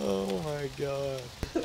Oh my god.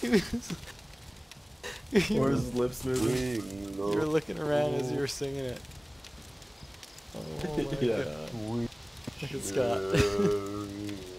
he was, you, Or his lips moving. you were looking around as you were singing it. Oh my Yeah. god. Look at Scott.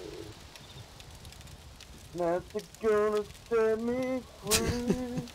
Nothing gonna set me free.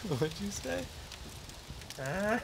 What'd you say?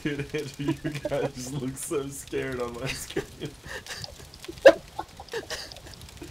Dude, Andrew, you guys look so scared on my screen.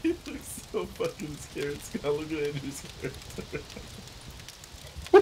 he looks so fucking scared. Scott, look at Andrew's character.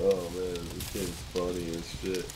oh man, this game's funny as shit.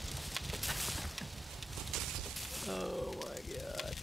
Oh my god.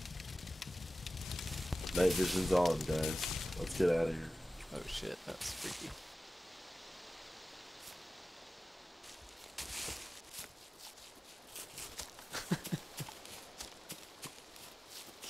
Night vision's on, guys. Let's get out of here. Oh shit, that's freaky.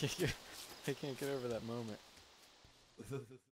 I can't get over that moment.